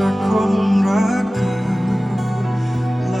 จากคนรักเธอไหล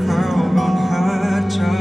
เข้าบนหาเจอ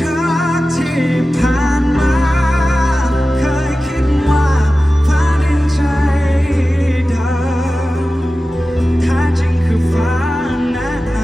จากที่ผ่านมาเคยคิดว่าฟ้าดินใจดำแท้จริงคือฟ้าแนะน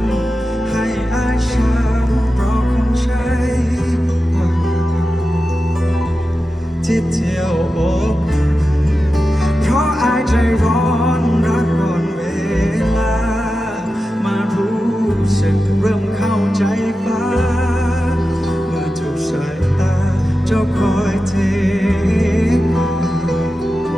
ำให้อายเชื่อเพราะคงใช่ที่เที่ยวอก ก่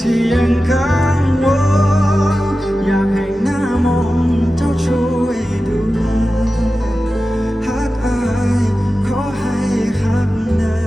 ที่ยังค้างวนอยากให้หน้ามองเจ้าช่วยดูแลหากอายขอให้หักแน่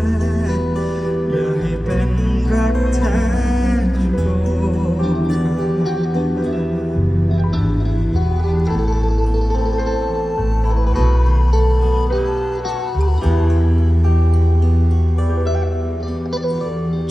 อย่าให้เป็นรักแท้โปรด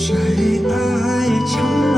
ใจอายช้ำ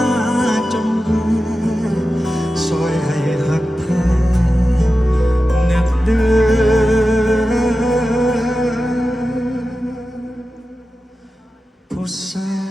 emoção.